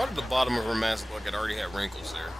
Why did the bottom of her mask look like it already had wrinkles there?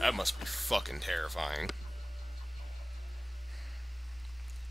That must be fucking terrifying.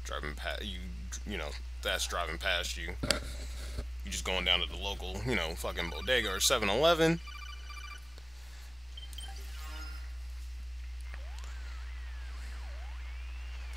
Driving past you, you know, that's driving past you. You just going down to the local, you know, fucking bodega or 7-Eleven.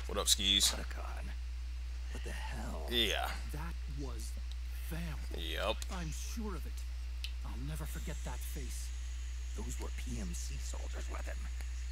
What up, skis? Otacon. What the hell? Yeah. That was Vamp. Yep. I'm sure of it. I'll never forget that face. Those were PMC soldiers with him.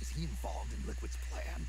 Is he involved in Liquid's plan?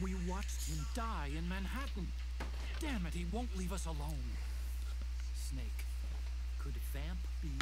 We watched him die in Manhattan. Damn it, he won't leave us alone. Snake, could Vamp be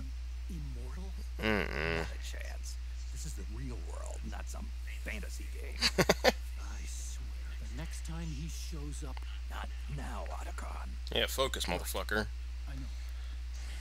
immortal? Mm-mm. Not a chance. This is the real world, not some fantasy game. I swear, the next time he shows up, not now, Otacon. Yeah, focus, motherfucker. I know.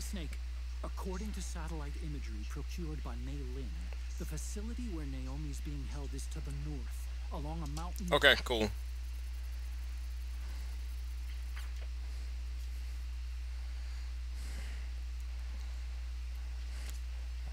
Snake, according to satellite imagery procured by Mei Ling, the facility where Naomi's being held is to the north, along a mountain. Okay, cool.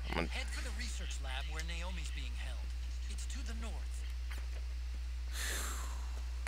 Head for the research lab where Naomi's being held. It's to the north.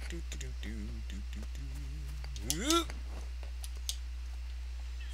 Do, do, do, do, do, do. Whoop.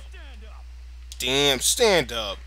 Stand up! Damn, stand up.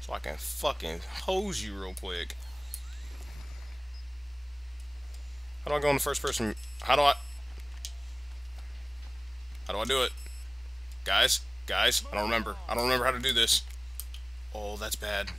So I can fucking hose you real quick. How do I go in the first person? How do I... How do I do it? Guys? Guys? I don't remember. I don't remember how to do this. Oh, that's bad.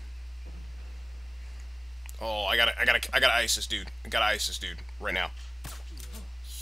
Oh, I gotta, I gotta, I gotta ice this dude. I gotta ice this dude right now.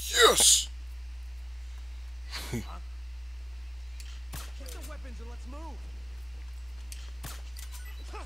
Yes! Get the weapons and let's move! You okay?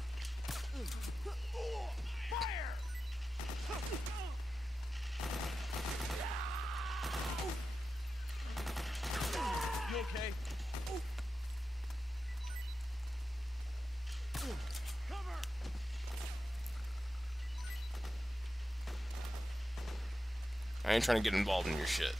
I ain't trying to get involved in your shit.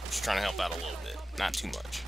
I'm just trying to help out a little bit. Not too much.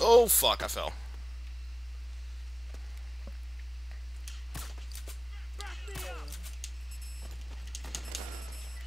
Oh, fuck, I fell.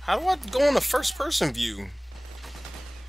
How do I go in the first person view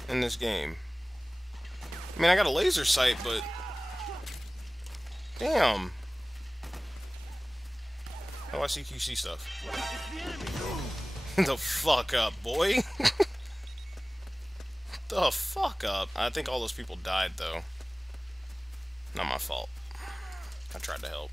in this game? I mean, I got a laser sight, but... Damn. How do I see QC stuff? the fuck up, boy. the fuck up. I think all those people died, though. Not my fault. I tried to help.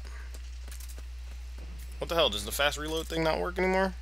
What the hell? Does the fast reload thing not work anymore?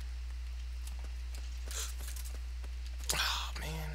Oh, man.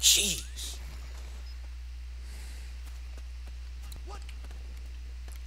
Jeez.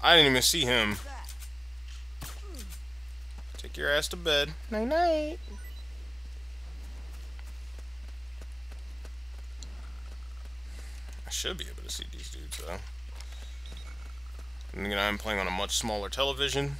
I didn't even see him. Hmm. Take your ass to bed. Night night. I should be able to see these dudes though. And again, I'm playing on a much smaller television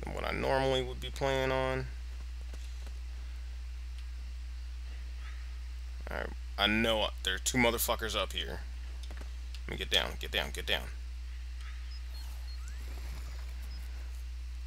than what I normally would be playing on. Alright, I know there are two motherfuckers up here. Let me get down, get down, get down.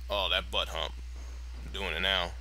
Oh, that butt hump. I'm doing it now.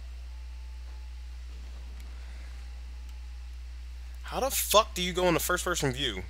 How the fuck do you go in the first person view?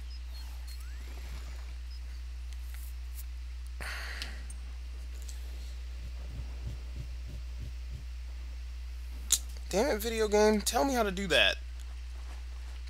Damn it, video game. Tell me how to do that.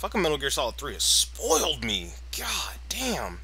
Fucking Metal Gear Solid 3 has spoiled me. God damn.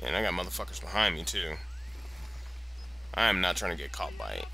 And I got motherfuckers behind me too. I am not trying to get caught by it.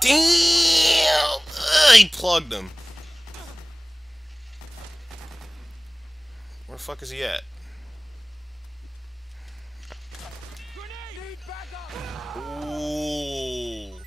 Damn! He plugged him. Where the fuck is he at? Ooh.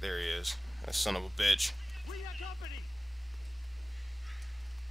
There he is. That son of a bitch.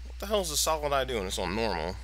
What the hell is the solid eye doing? It's on normal.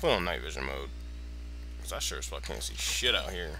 Put on night vision mode. Because I sure as fuck can't see shit out here.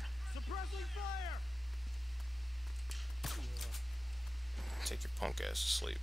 Take your punk ass to sleep.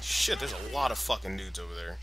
Shit, there's a lot of fucking dudes over there.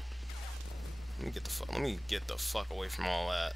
Let me get the fuck. Let me get the fuck away from all that.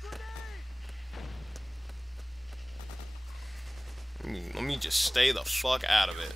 Let me, let me just stay the fuck out of it.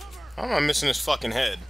How am I missing his fucking head?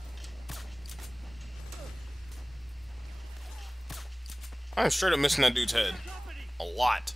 I'm straight up missing that dude's head. A lot.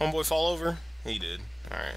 Homeboy fall over? He did. Alright.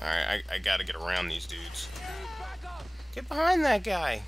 Alright, I, I gotta get around these dudes. Get behind that guy!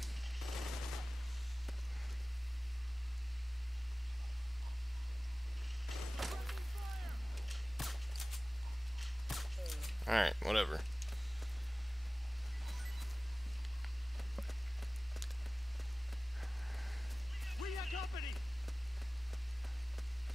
Alright, whatever.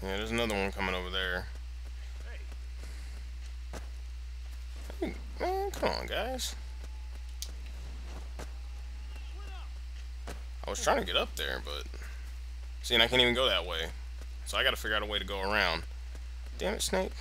Yeah, there's another one coming over there. Hey, man, come on, guys. I was trying to get up there, but... See, and I can't even go that way. So I gotta figure out a way to go around. Damn it, Snake.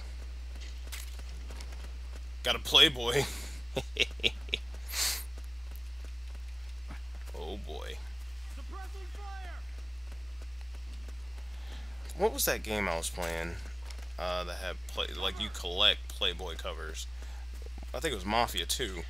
Got a Playboy. oh boy. What was that game I was playing? Uh, that had play like you collect Playboy covers. I think it was Mafia 2. You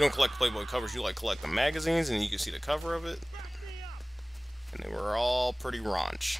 don't collect Playboy covers, you like collect the magazines and you can see the cover of it. And they were all pretty raunch.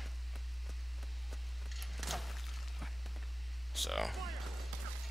So,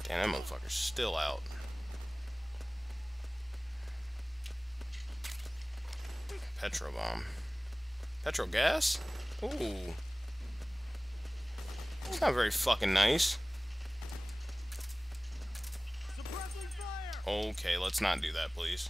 Damn, that motherfucker's still out. Petro bomb. Petro gas? Ooh. It's not very fucking nice. Okay, let's not do that, please.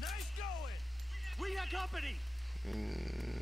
Nice going. We got company. Mm.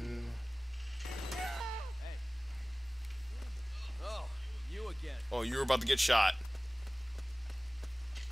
Oh, you were about to get shot.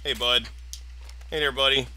Hey, bud. Hey there, buddy.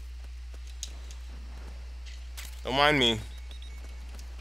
Don't mind me.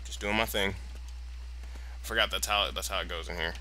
Just doing my thing. I Forgot that's how that's how it goes in here.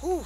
Whew.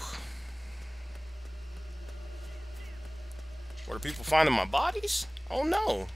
What are people finding my bodies? Oh no.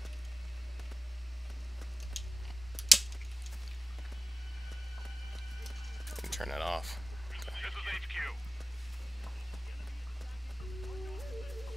turn that off.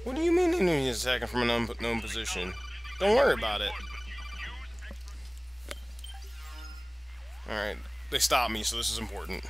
What do you mean enemies attacking from an unknown position? Don't worry about it. Alright, they stopped me, so this is important.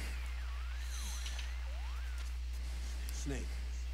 Snake,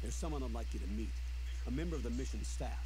there's someone I'd like you to meet. A member of the mission staff.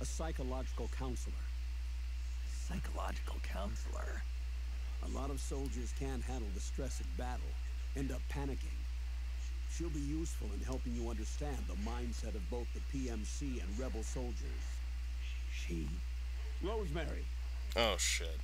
A psychological counselor. Psychological counselor? A lot of soldiers can't handle the stress of battle, end up panicking. She'll be useful in helping you understand the mindset of both the PMC and rebel soldiers. She? Rosemary. Oh, shit.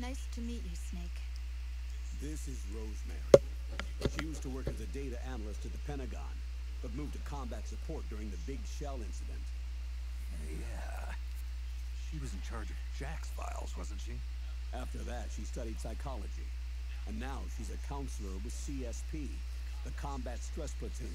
Nice to meet you, Snake. This is Rosemary. She used to work as a data analyst at the Pentagon, but moved to combat support during the Big Shell incident. Yeah. Uh, She was in charge of Jack's files, wasn't she? After that, she studied psychology. And now she's a counselor with CSP, the Combat Stress Platoon.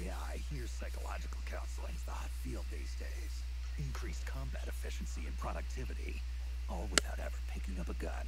Yeah, I hear psychological counseling's the hot field these days. Increased combat efficiency and productivity, all without ever picking up a gun.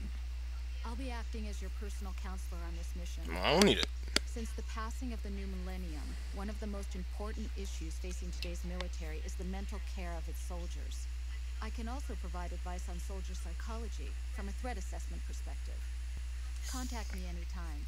I'll be acting as your personal counselor on this mission. I don't need it. Since the passing of the new millennium, one of the most important issues facing today's military is the mental care of its soldiers. I can also provide advice on soldier psychology from a threat assessment perspective. Contact me anytime.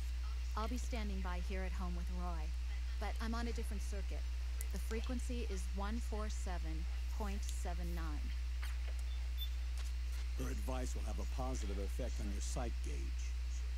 I'll be standing by here at home with Roy, but I'm on a different circuit. The frequency is 147.79. Her advice will have a positive effect on your psych gauge.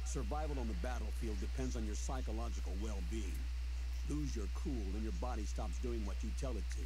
Survival on the battlefield depends on your psychological well-being. Lose your cool and your body stops doing what you tell it to.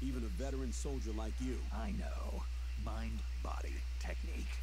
Even a veteran soldier like you. I know. Mind, body, technique.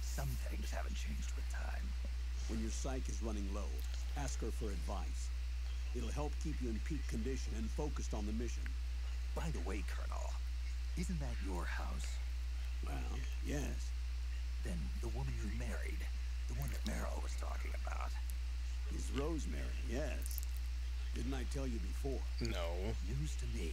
Some things haven't changed with time. When your psyche is running low, ask her for advice. It'll help keep you in peak condition and focused on the mission. By the way, Colonel, isn't that your house? Well, yes. Then the woman you married, the one that Meryl was talking about. Is Rosemary, yes. Didn't I tell you before? No. News to me.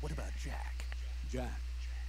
What about Jack? Jack.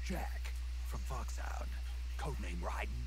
Jack from Foxhound. Codename Raiden.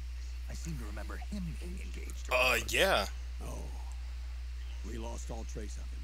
I seem to remember him being engaged. to Uh, Rose. yeah. Oh. We lost all trace of him.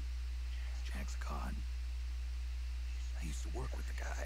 Jack's gone. I used to work with the guy.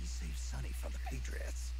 He saved Sunny from the Patriots.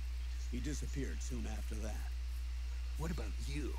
He disappeared soon after that. What about you?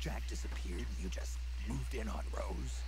Jack disappeared and you just moved in on Rose?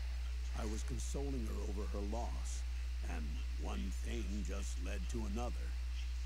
I was consoling her over her loss, and one thing just led to another.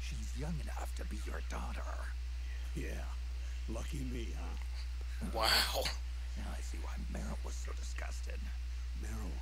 She's young enough to be your daughter. Yeah, lucky me, huh? Wow. Now I see why Meryl was so disgusted. Meryl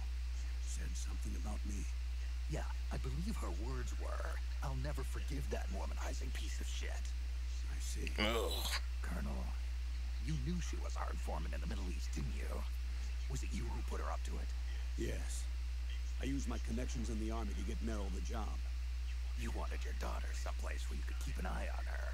said something about me. Yeah, I believe her words were, I'll never forgive that womanizing piece of shit. I see. Ugh. Colonel, you knew she was our informant in the Middle East, didn't you? Was it you who put her up to it? Yes. I used my connections in the army to get Meryl the job. You wanted your daughter someplace where you could keep an eye on her.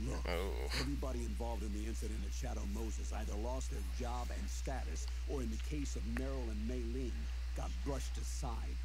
Look, Oh. everybody involved in the incident at Shadow Moses either lost their job and status, or in the case of Meryl and Mei Ling, got brushed aside.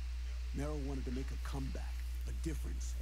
Meryl wanted to make a comeback, a difference.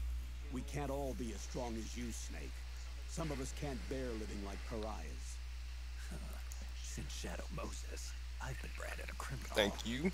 We can't all be as strong as you, Snake. Some of us can't bear living like pariahs. Since Shadow Moses, I've been branded a criminal. Thank you.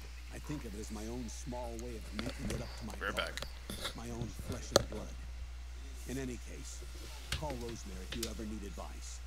Think of it as my own small way of making it up to my Right back. my own flesh and blood. In any case, call Rosemary if you ever need advice.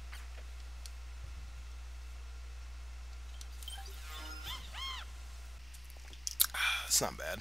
That's not bad.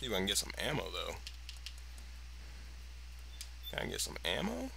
See if I can get some ammo though. Can I get some ammo?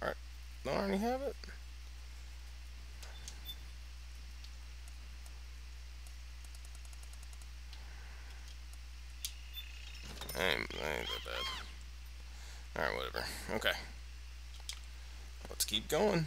Alright. Don't I already have it? That ain't that bad. Alright, whatever. Okay. Let's keep going.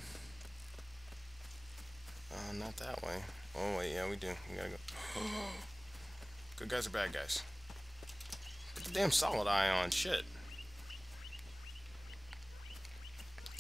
Uh, not that way. Oh, wait, yeah, we do. We gotta go. Good guys or bad guys? Put the damn solid eye on. Shit.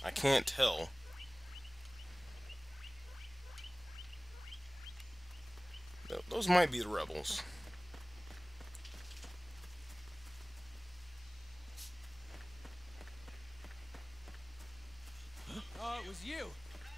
I can't tell. Those might be the rebels. Oh, it was you.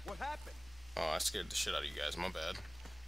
What happened? Oh, I scared the shit out of you guys. My bad.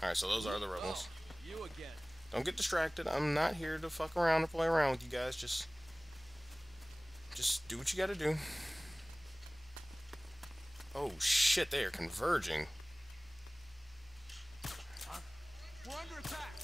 Alright, so those are the rebels. Oh, you again. Don't get distracted. I'm not here to fuck around or play around with you guys. Just, just do what you gotta do. Oh shit, they are converging. Huh? We're under attack.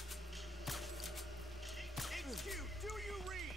HQ, do you read?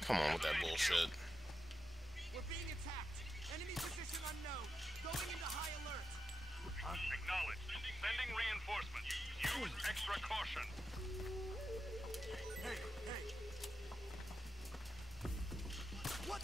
Come on with that bullshit. Extra caution. Hey, hey. What?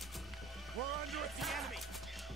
We're under at the enemy.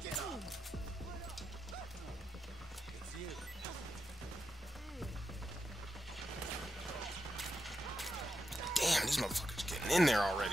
Get up. It's you. Damn, these motherfuckers getting in there already.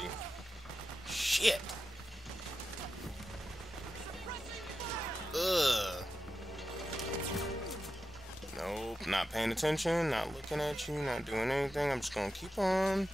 Attention, not looking at you, not doing anything. I'm just gonna keep on,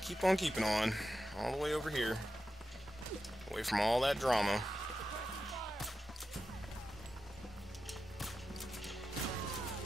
keep on keeping on, all the way over here, away from all that drama.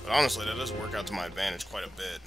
But honestly, that does work out to my advantage quite a bit.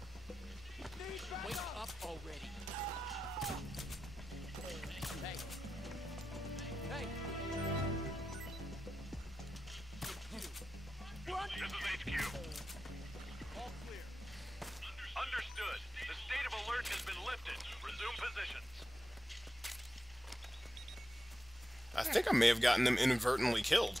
May have gotten them inadvertently killed.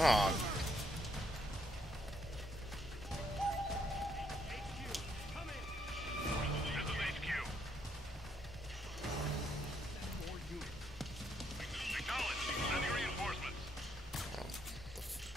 Aw,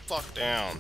fuck down.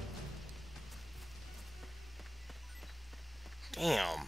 Damn.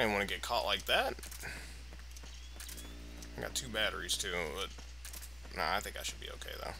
I didn't want to get caught like that. I got two batteries too, but nah, I think I should be okay though.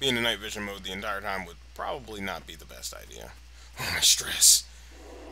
Being in night vision mode the entire time would probably not be the best idea. Oh, my stress.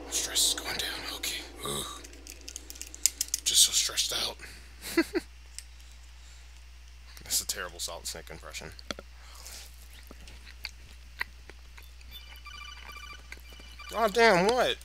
My stress is going down. Okay. Ooh. Just so stressed out. That's a terrible salt Snake impression. Oh damn! What?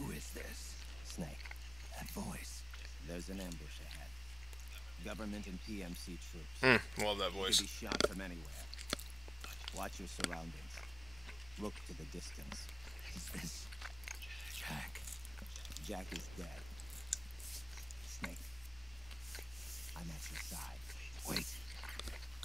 Who is this? Snake, That voice. There's an ambush ahead. Government and PMC troops. Hmm. Love that You voice. could be shot from anywhere. Watch your surroundings. Look to the distance. Is this Jack? Jack is dead. Snake, I'm at your side. Wait.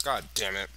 God damn it.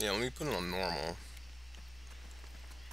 Yeah, let me put it on normal.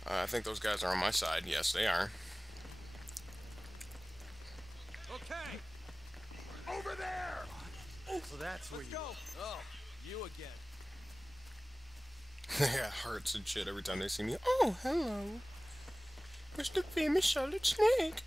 Uh, I think those guys are on my side. Yes, they are. Okay. Over there. So that's where Let's you. go. Oh, you again. they got hearts and shit every time they see me. Oh, hello. It's the famous Charlotte Snake.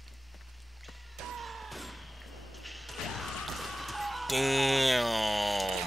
Damn.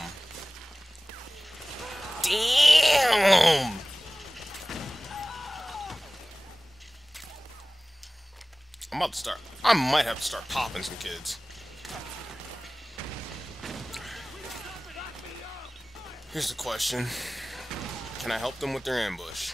Damn. I'm about to start. I might have to start popping some kids. Here's the question. Can I help them with their ambush?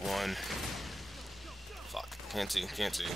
One. Fuck. Can't see. Can't see.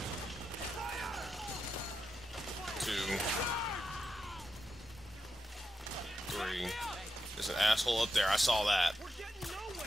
Two. Three. There's an asshole up there. I saw that. We're getting nowhere.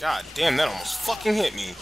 God damn, that almost fucking hit me.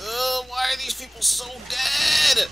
Ugh, why are these people so dead?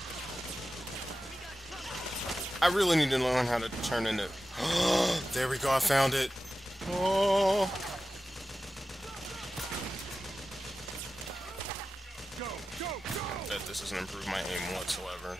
I really need to learn how to turn into... there we go, I found it. Oh. I bet this doesn't improve my aim whatsoever.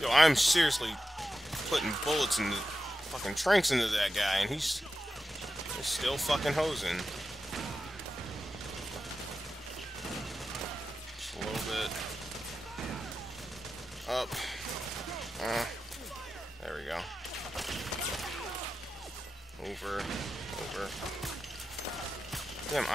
Yo, I'm seriously putting bullets in the fucking tranks into that guy, and he's, he's still fucking hosing.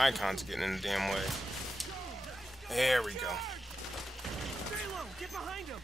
Icons getting in the damn way. There we go. Stay low. Get behind him.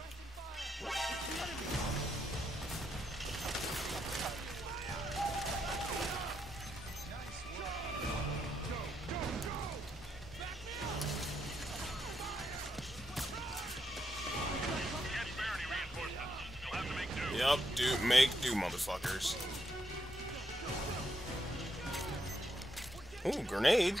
Ooh, grenade.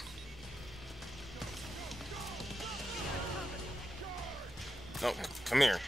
C- come here.